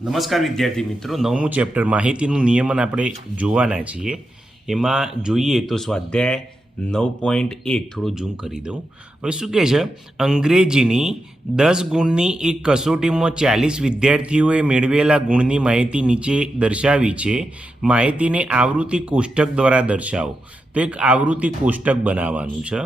નમસ્કાર વિદ્યાર્થી મિત્રો, નવમું ચેપ્ટર માહિતીનું નિયમન આપણે જોવાના છીએ. એમાં જોઈએ તો સ્વાધ્યાય નવ પોઈન્ટ એક, થોડો ઝૂમ કરી દઉં. હવે શું કહે છે? અંગ્રેજીની દસ ગુણની એક કસોટીમાં ચાલીસ વિદ્યાર્થીઓએ મેળવેલા ગુણની માહિતી નીચે દર્શાવી છે. માહિતીને આવૃત્તિ કોષ્ટક દ્વારા દર્શાવો. તો એક આવૃત્તિ કોષ્ટક બનાવવાનું છે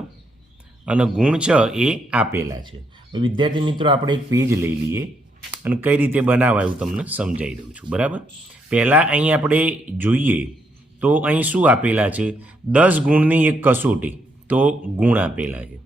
અને ગુણ છે એ આપેલા છે. વિદ્યાર્થી મિત્રો, આપણે એક પેજ લઈ લઈએ. અને કઈ રીતે બનાવાય હું તમને સમજાવી દઉં છું, બરાબર? પહેલાં અહીં આપણે જોઈએ તો અહીં શું આપેલા છે? દસ ગુણની એક કસોટી, તો ગુણ આપેલા છે.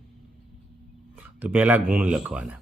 તો પહેલાં ગુણ લખવાના.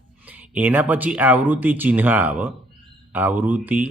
એના પછી આવૃત્તિ ચિહ્ન આવે, આવૃત્તિ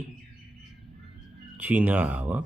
ચિહ્ન આવ,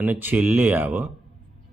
અને છેલ્લે આવ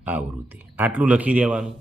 આવૃત્તિ. આટલું લખી દેવાનું.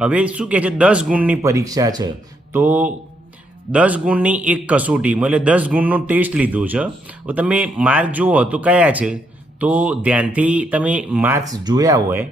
હવે શું કહે છે? દસ ગુણની પરીક્ષા છે, તો દસ ગુણની એક કસોટી એટલે દસ ગુણનો ટેસ્ટ લીધો છે. તમે માર્ક જુઓ તો કયા છે? તો ધ્યાનથી તમે માર્ક્સ જોયા હોય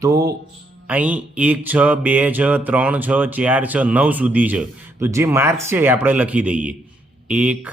તો અહીં એક છ, બે છ, ત્રણ છ, ચાર છ, નવ સુધી છે. તો જે માર્ક્સ છે એ આપણે લખી દઈએ. એક,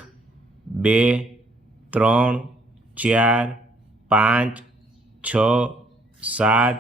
બે, ત્રણ, ચાર, પાંચ, છ, સાત,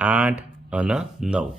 આઠ અને નવ.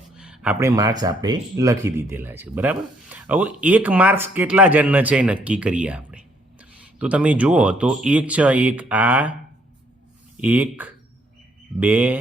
આપણે માર્ક્સ આપણે લખી દીધેલા છે, બરાબર? હવે એક માર્ક્સ કેટલા જણને છે નક્કી કરીએ આપણે? તો તમે જુઓ, તો એક છે, એક આ, એક, બે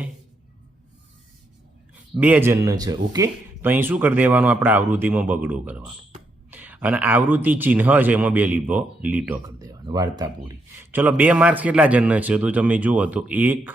બે જણને છે, ઓકે? તો અહીં શું કરી દેવાનું? આપણે આવૃત્તિમાં બગડો કરવાનો. અને આવૃત્તિ ચિહ્ન છે, એમાં બે લીટો લીટો કરી દેવાનો, વાર્તા પૂરી. ચલો, બે માર્ક્સ કેટલા જણને છે? તો તમે જુઓ, તો એક,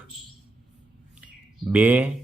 બે,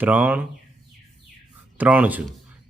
ત્રણ ત્રણ છે.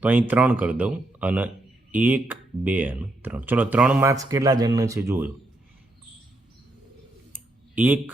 તો અહીં ત્રણ કરી દઉં અને એક, બે અને ત્રણ. ચલો, ત્રણ માર્ક્સ કેટલા જણને છે જોયો એક,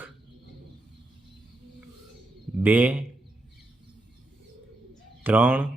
બે, ત્રણ.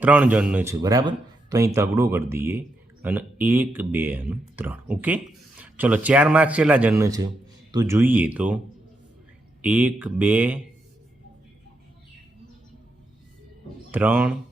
ત્રણ જણને છે, બરાબર? તો અહીં તગડો કરી દઈએ અને એક, બે અને ત્રણ. ઓકે? ચલો, ચાર માર્ક્સ કેટલા જણને છે? તો જોઈએ તો એક, બે ત્રણ,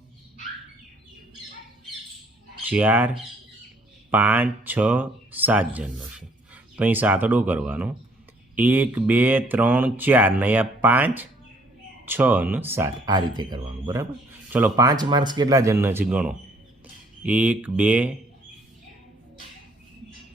ચાર, પાંચ, છ, સાત જણનો છે. તો અહીં સાતડો કરવાનો. એક, બે, ત્રણ, ચાર નયા પાંચ, છ અને સાત. આ રીતે કરવાનું, બરાબર? ચલો, પાંચ માર્ક્સ કેટલા જણના છે ગણો? એક, બે,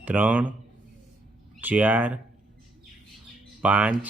ત્રણ, ચાર, પાંચ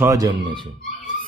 છ જન્મ છે.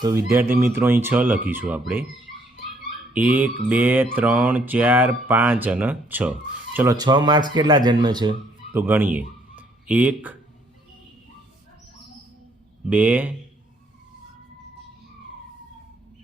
તો વિદ્યાર્થી મિત્રો, અહીં છ લખીશું આપણે. એક, બે, ત્રણ, ચાર, પાંચ અને છ. ચલો, છ માર્ક્સ કેટલા જન્મ છે? તો ગણીએ. એક, બે,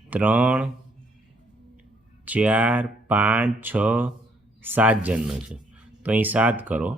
ત્રણ, ચાર, પાંચ, છ, સાત જન્મ છે. તો અહીં સાત કરો.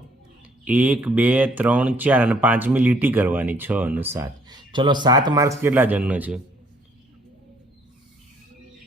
એક, બે, ત્રણ, ચાર અને પાંચમી લીટી કરવાની, છ અને સાત. ચલો સાત માર્ક્સ કેટલા જણને છે?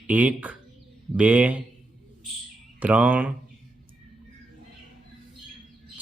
એક, બે, ત્રણ,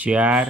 ચાર,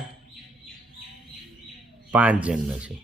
પાંચ જણને છે.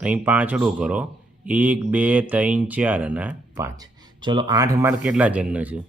અહીં પાંચડો કરો. એક, બે, ત્રણ, ચાર અને પાંચ. ચલો આઠ માર્ક કેટલા જણને છે?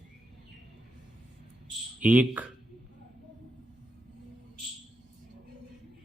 એક,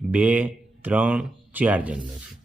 બે, ત્રણ, ચાર જણને છે.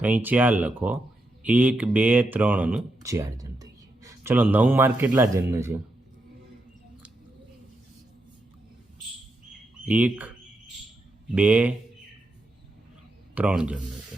તો અહીં ચાર લખો. એક, બે, ત્રણ અને ચાર જણ થઈ ગયા. ચલો, નવ માર્ક કેટલા જણને છે? એક, બે, ત્રણ જણને છે.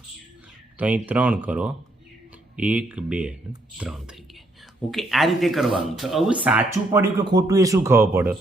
તો અહીં ત્રણ કરો. એક, બે ત્રણ થઈ ગયા. ઓકે, આ રીતે કરવાનું. છે હવે સાચું પડ્યું કે ખોટું એ શું ખબર પડે?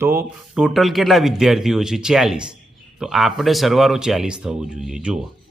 તો ટોટલ કેટલા વિદ્યાર્થીઓ છે? ચાલીસ. તો આપણે સરવારો ચાલીસ થવો જોઈએ. જુઓ.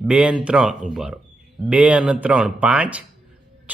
બે અને ત્રણ ઉભારો બે અને ત્રણ, પાંચ,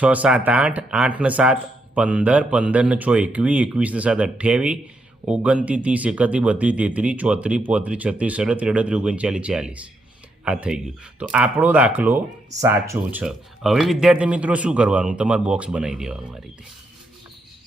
છ, સાત, આઠ આઠ ને સાત, પંદર પંદર ને છ, એકવીસ એકવીસ ને સાત, અઠ્યાવીસ ઓગણતી ત્રીસ, એકત્રીસ, બત્રીસ, તેત્રીસ, ચોત્રીસ, પોત્રીસ, છત્રીસ, સડત્રીસ, અડત્રીસ, ઓગણચાલીસ, ચાલીસ. આ થઈ ગયું. તો આપણો દાખલો સાચો છે. હવે વિદ્યાર્થી મિત્રો શું કરવાનું? તમારે બોક્સ બનાવી દેવાનું આ રીતે.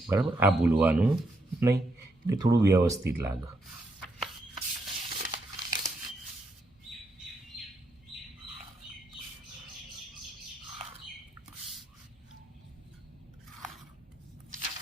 બરાબર? આ ભૂલવાનું નહીં. એટલે થોડું વ્યવસ્થિત લાગે.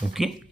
ઓકે?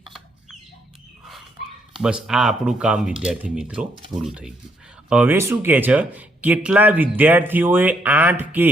બસ આ આપણું કામ વિદ્યાર્થી મિત્રો પૂરું થઈ ગયું. હવે શું કહે છે? કેટલા વિદ્યાર્થીઓએ આઠ કે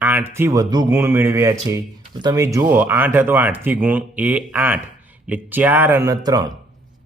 આઠથી વધુ ગુણ મેળવ્યા છે? તો તમે જુઓ, આઠ અથવા આઠથી ગુણ એ આઠ, એટલે ચાર અને ત્રણ.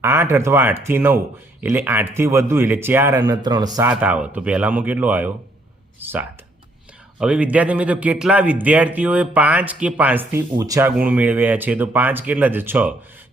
આઠ અથવા આઠથી નવ, એટલે આઠથી વધુ, એટલે ચાર અને ત્રણ, સાત આવે. તો પહેલાંમાં કેટલો આવ્યો? સાત. હવે વિદ્યાર્થી મિત્રો, કેટલા વિદ્યાર્થીઓએ પાંચ કે પાંચથી ઓછા ગુણ મેળવ્યા છે? તો પાંચ કેટલા છે? છ.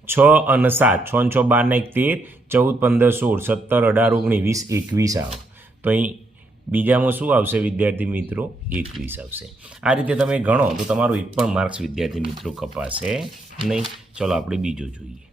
છ અને સાત. છ છ બારના એક, તેર. ચૌદ, પંદર, સોળ, સત્તર, અઢાર, ઓગણીસ, વીસ, એકવીસ આવે. તો અહીં બીજામાં શું આવશે વિદ્યાર્થી મિત્રો? એકવીસ આવશે. આ રીતે તમે ગણો તો તમારો એક પણ માર્ક્સ વિદ્યાર્થી મિત્રો કપાશે નહીં. ચલો, આપણે બીજો જોઈએ.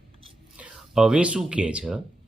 હવે શું કહે છે?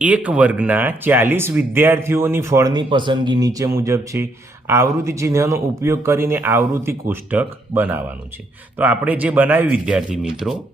એક વર્ગના ચાલીસ વિદ્યાર્થીઓની ફળની પસંદગી નીચે મુજબ છે. આવૃત્તિ ચિહ્નનો ઉપયોગ કરીને આવૃત્તિ કોષ્ટક બનાવવાનું છે. તો આપણે જે બનાવ્યું વિદ્યાર્થી મિત્રો,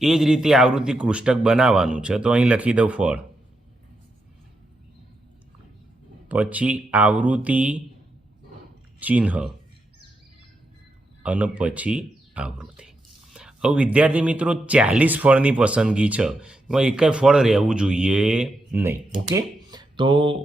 એ જ રીતે આવૃત્તિ કોષ્ટક બનાવવાનું છે. તો અહીં લખી દઉં ફળ. પછી આવૃત્તિ ચિહ્ન અને પછી આવૃત્તિ. હવે વિદ્યાર્થી મિત્રો, ચાલીસ ફળની પસંદગી છે. એમાં એક ફળ રહેવું જોઈએ નહીં, ઓકે? તો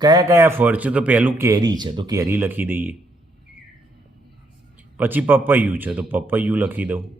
કયા કયા ફળ છે? તો પહેલું કેરી છે, તો કેરી લખી દઈએ. પછી પપૈયું છે, તો પપૈયું લખી દઉં.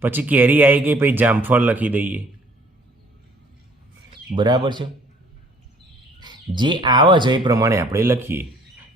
પછી કેરી આવી ગઈ, પછી જામફળ લખી દઈએ. બરાબર છે? જે આવે છે એ પ્રમાણે આપણે લખીએ.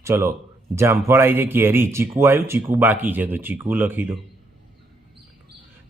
ચલો, જામફળ આવી જાય કેરી, ચીકુ આવ્યું, ચીકુ બાકી છે, તો ચીકુ લખી દો.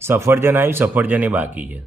સફરજન આવ્યું સફરજન એ બાકી છે.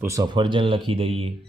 તો સફરજન લખી દઈએ.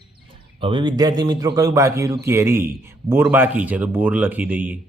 હવે વિદ્યાર્થી મિત્રો કયું બાકી રહ્યું? કેરી. બોર બાકી છે, તો બોર લખી દઈએ.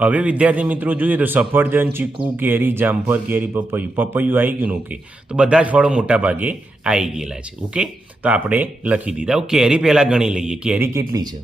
હવે વિદ્યાર્થી મિત્રો જોઈએ તો સફરજન, ચીકુ, કેરી, જામફળ, કેરી, પપૈયું. પપૈયું આવી ગયું ઓકે. તો બધા જ ફળો મોટા ભાગે આવી ગયેલા છે, ઓકે. તો આપણે લખી દીધા. કેરી પહેલાં ગણી લઈએ. કેરી કેટલી છે?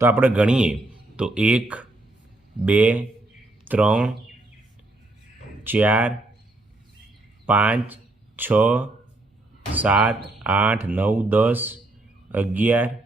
તો આપણે ગણીએ. તો એક, બે ત્રણ, ચાર, પાંચ, છ, સાત, આઠ, નવ, દસ, અગિયાર,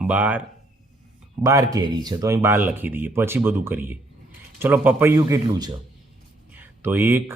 બાર બાર કેરી છે. તો અહીં બાર લખી દઈએ. પછી બધું કરીએ. ચલો, પપૈયું કેટલું છે? તો એક,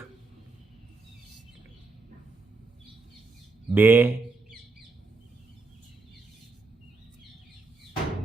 બે,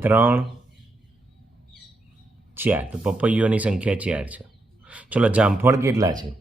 ત્રણ ચાર, તો પપૈયોની સંખ્યા ચાર છે. ચલો, જામફળ કેટલા છે?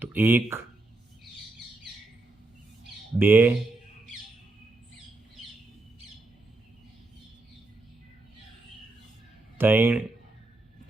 તો એક, બે, ત્રણ,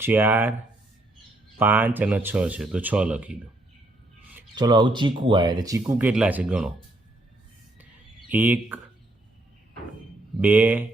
ચાર, પાંચ અને છ છે. તો છ લખી દો. ચલો, આવું ચીકુ આવ્યા તો ચીકુ કેટલા છે? ગણો. એક, બે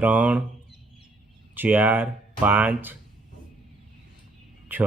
ત્રણ, ચાર, પાંચ, છ,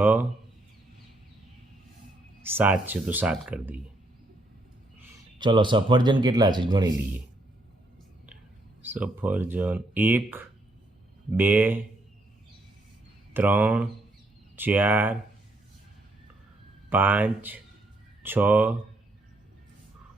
સાત છે તો સાત કરી દઈએ. ચલો, સફરજન કેટલા છે ગણી લઈએ. સફરજન એક, બે, ત્રણ, ચાર, પાંચ, છ,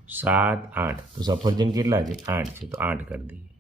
સાત, આઠ. તો સફરજન કેટલા છે? આઠ છે તો આઠ કરી દઈએ.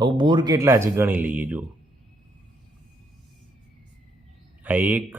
હવે બોર કેટલા છે ગણી લઈએ જો આ એક,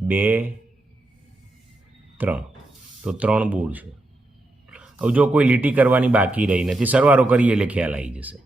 બે, ત્રણ. તો ત્રણ બોર છે. હવે જો કોઈ લીટી કરવાની બાકી રહી નથી, સરવારો કરીએ એટલે ખ્યાલ આવી જશે.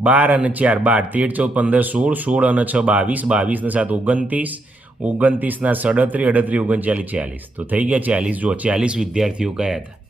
બાર અને ચાર, બાર, તેર, ચૌદ, પંદર, સોળ સોળ અને છ, બાવીસ બાવીસને સાત, ઓગણત્રીસ, ઓગણત્રીસના સડત્રીસ અડત્રીસ ઓગણચાલીસ, ચાલીસ. તો થઈ ગયા ચાલીસ. જો ચાલીસ વિદ્યાર્થીઓ કયા હતા?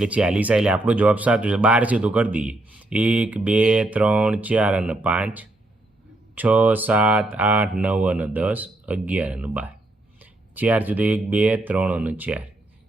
એટલે ચાલીસ એટલે આપણો જવાબ સાચો છે. બાર છે તો કરી દઈએ. એક, બે, ત્રણ, ચાર અને પાંચ. છ, સાત, આઠ, નવ અને દસ, અગિયાર અને બાર. ચાર છે એક, બે, ત્રણ અને ચાર.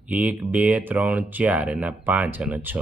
એક, બે, ત્રણ, ચાર એના પાંચ અને છ.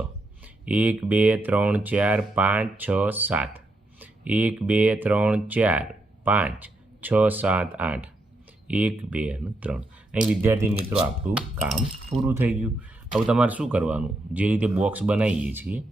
એક, બે, ત્રણ, ચાર, પાંચ, છ, સાત. એક, બે, ત્રણ, ચાર, પાંચ. છ, સાત, આઠ. એક, બે અને ત્રણ. અહીં વિદ્યાર્થી મિત્રો, આપણું કામ પૂરું થઈ ગયું. હવે તમારે શું કરવાનું? જે રીતે બોક્સ બનાવીએ છીએ,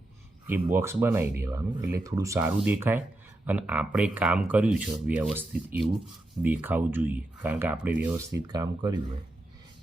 એ બોક્સ બનાવી દેવાનું. એટલે થોડું સારું દેખાય અને આપણે કામ કર્યું છે વ્યવસ્થિત એવું દેખાવું જોઈએ. કારણ કે આપણે વ્યવસ્થિત કામ કર્યું હોય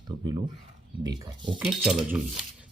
તો પેલું દેખાય. ઓકે ચલો જોઈએ.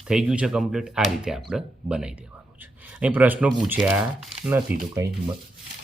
થઈ ગયું છે કમ્પ્લીટ આ રીતે આપણે બનાવી દેવાનું છે. અહીં પ્રશ્નો પૂછ્યા નથી તો કંઈ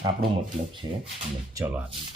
આપણો મતલબ છે ચલો આગળ.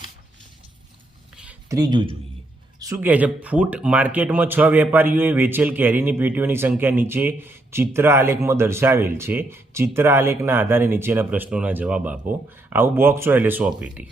ત્રીજું જોઈએ. શું કહે છે? ફૂટ માર્કેટમાં છ વેપારીઓએ વેચેલ કેરીની પેટીઓની સંખ્યા નીચે ચિત્ર આલેખમાં દર્શાવેલ છે. ચિત્ર આલેખના આધારે નીચેના પ્રશ્નોના જવાબ આપો. આવું બોક્સ હોય એટલે સો પેટી.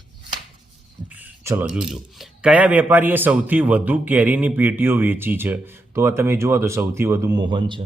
ચલો, જોજો. કયા વેપારીએ સૌથી વધુ કેરીની પેટીઓ વેચી છે? તો આ તમે જુઓ તો સૌથી વધુ મોહન છે.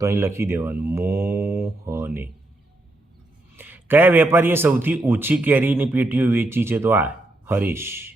તો અહીં લખી દેવાનું, મોહને. કયા વેપારીએ સૌથી ઓછી કેરીની પેટીઓ વેચી છે? તો આ, હરીશ.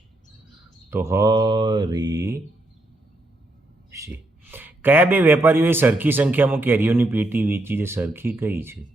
તો હરીશી કયા બે વેપારીઓએ સરખી સંખ્યામાં કેરીઓની પેટી વેચી છે? સરખી કઈ છે?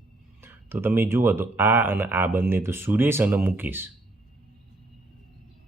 તો તમે જુઓ તો આ અને આ બંને, તો સુરેશ અને મુકેશ.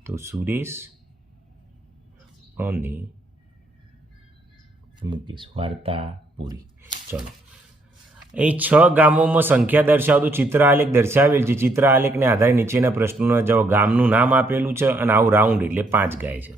તો સુરેશ અને મુકેશ. વાર્તા પૂરી ચલો. અહીં છ ગામોમાં સંખ્યા દર્શાવતું ચિત્ર આલેખ દર્શાવેલ છે. ચિત્ર આલેખને આધારે નીચેના પ્રશ્નોના જવાબ ગામનું નામ આપેલું છે અને આવું રાઉન્ડ એટલે પાંચ ગાય છે.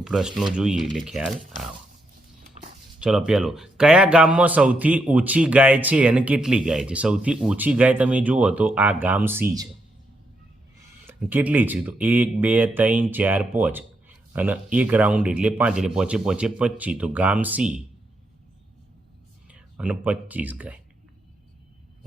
પ્રશ્નો જોઈએ એટલે ખ્યાલ આવો. ચલો પહેલો કયા ગામમાં સૌથી ઓછી ગાય છે અને કેટલી ગાય છે? સૌથી ઓછી ગાય તમે જુઓ તો આ ગામ સી છે. કેટલી છે? તો એક, બે, ત્રણ, ચાર, પાંચ. અને એક રાઉન્ડ એટલે પાંચ, એટલે પોચે પોચે પચીસ. તો ગામ સી. અને પચીસ ગાય.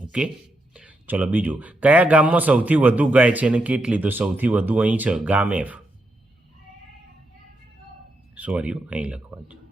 ઓકે? ચલો બીજું. કયા ગામમાં સૌથી વધુ ગાય છે અને કેટલી? તો સૌથી વધુ અહીં છે ગામ એફ સોરી અહીં લખવાનું છે.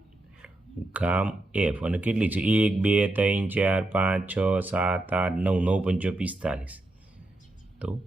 ગામ એફ અને કેટલી છે? એક, બે, ત્રણ, ચાર, પાંચ, છ, સાત, આઠ, નવ નવ પંચો પિસ્તાલીસ. તો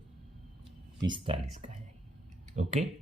પિસ્તાલીસ ગાય. ઓકે?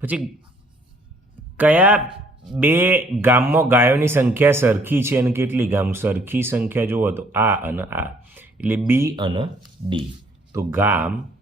પછી કયા બે ગામમાં ગાયોની સંખ્યા સરખી છે અને કેટલી ગામ? સરખી સંખ્યા જુઓ તો આ અને આ. એટલે બી અને ડી. તો ગામ,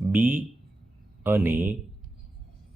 બી અને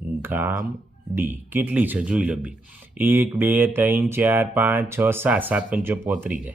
ગામ, ડી. કેટલી છે? જોઈ લો બી. એક, બે, ત્રણ, ચાર, પાંચ, છ, સાત. સાત પંચો પોતરી ગાય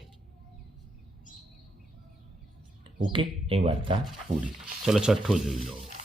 ઓકે? એ વાર્તા પૂરી. ચલો છઠ્ઠો જોઈ લો.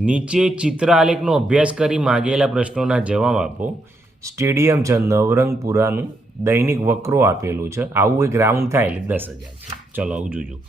નીચે ચિત્રાલેખનો અભ્યાસ કરી માગેલા પ્રશ્નોના જવાબ આપો. સ્ટેડિયમ છે, નવરંગપુરાનું દૈનિક વક્રો આપેલું છે. આવું એક રાઉન્ડ થાય એટલે દસ હજાર છે. ચલો, આવું જોજો.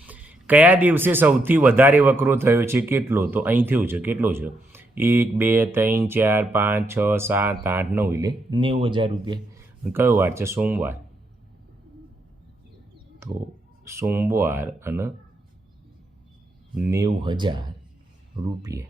કયા દિવસે સૌથી વધારે વક્રો થયો છે? કેટલો? તો અહીં થયું છે. કેટલો છે? એક, બે, ત્રણ, ચાર, પાંચ, છ, સાત, આઠ, નવ એટલે નેવું હજાર રૂપિયા. કયો વાર છે? સોમવાર. તો સોમવાર અને નેવું હજાર રૂપિયા.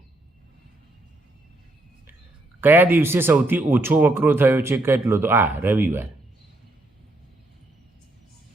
કયા દિવસે સૌથી ઓછો વકરો થયો છે કેટલો? તો આ રવિવાર.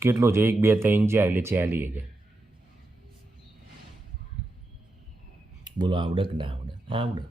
કેટલો છે? એક, બે, ત્રણ, ચાર, એટલે ચાલી હજાર. બોલો આવડે કે ના આવડે આવડે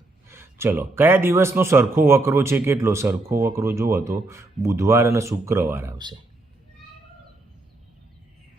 ચલો, કયા દિવસનો સરખો વકરો છે કેટલો? સરખો વકરો જુઓ તો બુધવાર અને શુક્રવાર આવશે.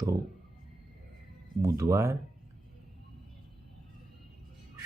તો બુધવાર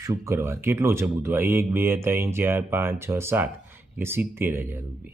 શુક્રવાર કેટલો છે બુધવાર? એક, બે, ત્રણ, ચાર, પાંચ, છ, સાત. એટલે સિત્તેર હજાર રૂપિયા.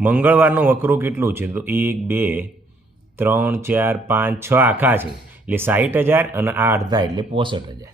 મંગળવારનો વકરો કેટલો છે? તો એક, બે, ત્રણ, ચાર, પાંચ, છ આખા છે. એટલે સાઠ હજાર અને આ અડધા, એટલે પોસઠ હજાર.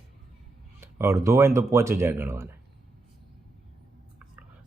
અડધો હોય ને તો પાંચ હજાર ગણવાના.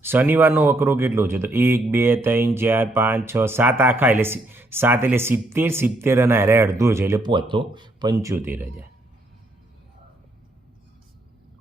શનિવારનો વકરો કેટલો છે? તો એક, બે, ત્રણ, ચાર, પાંચ, છ, સાત આખા, એટલે સાત એટલે સિત્તેર સિત્તેર અને અરે અડધો છે એટલે પહોંચતો પંચોતેર હજાર.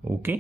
ઓકે?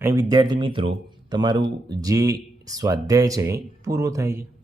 અહીં વિદ્યાર્થી મિત્રો, તમારું જે સ્વાધ્યાય છે એ પૂરો થાય છે.